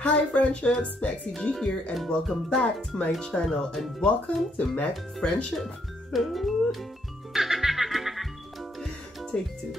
Hi friendships, Maxi G here and welcome back to my channel and welcome to Mac Friendship. Take two.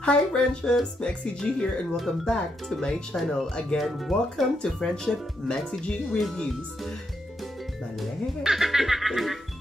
Hi friendships, Maxi G here and welcome back to my channel. Again, welcome to Friendship Maxi G Reviews.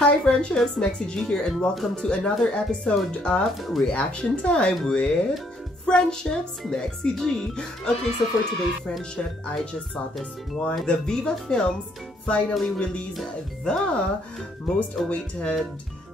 Hi friendships, Maxi G here and welcome to another episode of Reaction Time with Friendships Maxi G. Okay, so for today's friendship, I just saw this one. The Viva Films finally released the most awaited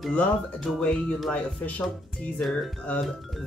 Love the Way You Lie official teaser of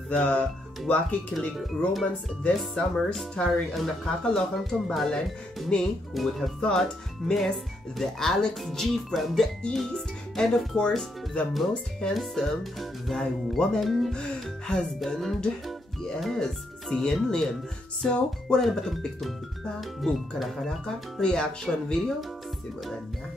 the Wacky Kilig romance this summer starring ang nakakalokang tumbalan ni, who would have thought, Miss the Alex G from the East and of course, the most handsome, thy woman, husband, Yes, Xian Lim. So, wala na ba itong piktong-pik pa? Boom, karaka reaction video? Simulan na.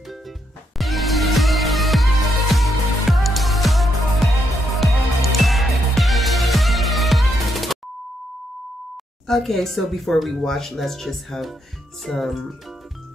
Okay, so before we watch, let's just have some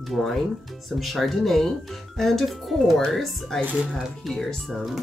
wine, some Chardonnay, and of course, I do have here some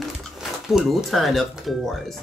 Pulutan, of course.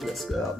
Let's go.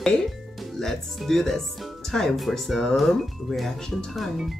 Okay, let's do this. Time for some reaction time.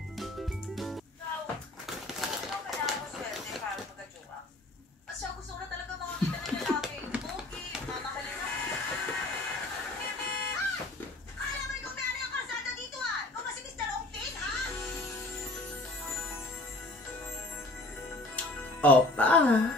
Opa!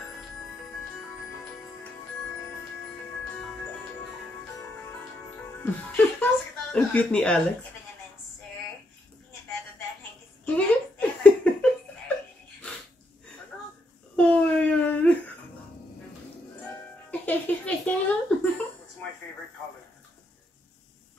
Ang cute ni Alex. oh my god. What's my favorite color?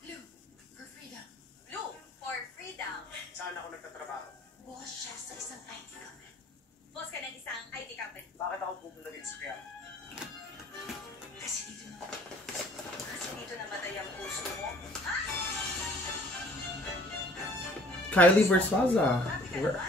Blue, for freedom. Blue for freedom. Saan ako nagtatrabaho? Boss siya sa isang IT company. Kape, kape. Bakit ako pupunta sa kaya? Kasi dito na. Kasi dito namatay ang puso mo. Ha? Kylie Verspaza. Where?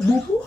Bubu?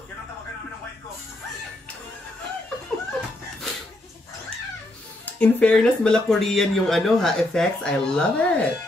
In fairness, mala Korean yung ano ha, effects. I love it.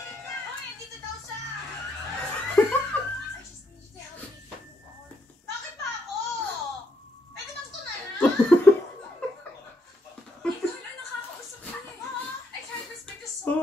Oh.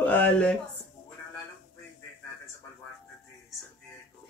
Alex. Unaalala mo ba yung date sa Baluarte de San Diego?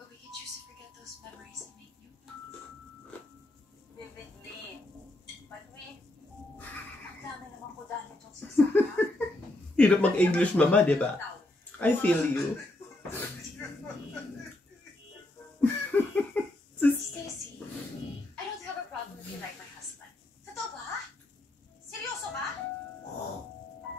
But we can choose to forget those memories and make new ones. Vividly. But we, ang dami naman ko dahil itong si Sarah. Hirap mag-English mama, di ba? I feel you.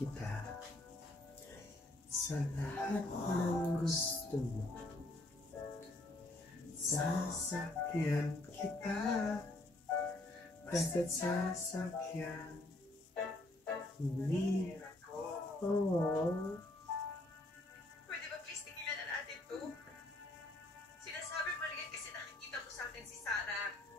Kita sa lahat ng gusto mo. Sasakyan kita basta't sasakyan. Hindi oh.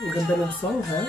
Ang ganda ng song, ha?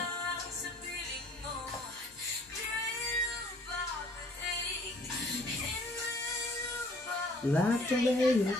Lahat ng layo.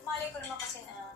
Malay ko naman kasi na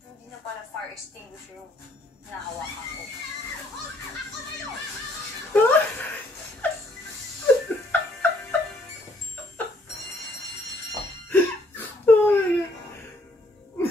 hindi na pala fire extinguisher yung nahawakan ko.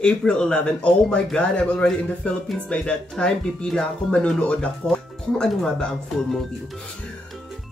April 11. Oh my God, I'm already in the Philippines by that time. Pipila ako, manunood ako. Kung ano nga ba ang full movie.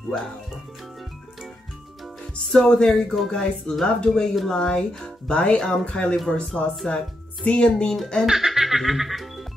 Wow. So there you go guys. Love the Way You Lie by um, Kylie Verzosa, Xian Lim and... Liam.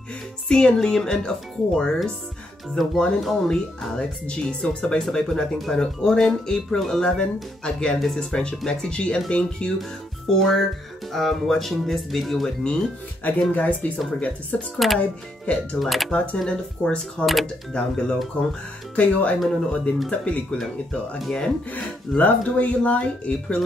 Xian Liam and of course, the one and only Alex G. So sabay-sabay po nating panoorin April 11. Again, this is Friendship Maxi G, and thank you for um, watching this video with me. Again, guys, please don't forget to subscribe, hit the like button, and of course, comment down below kung kayo ay manonood din sa pelikulang ito. Again, Love the Way You Lie, April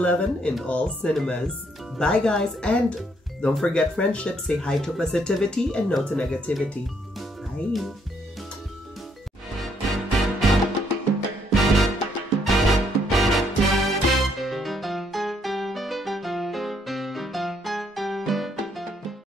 11 in all cinemas. Bye, guys, and don't forget friendship. Say hi to positivity and no to negativity. Bye.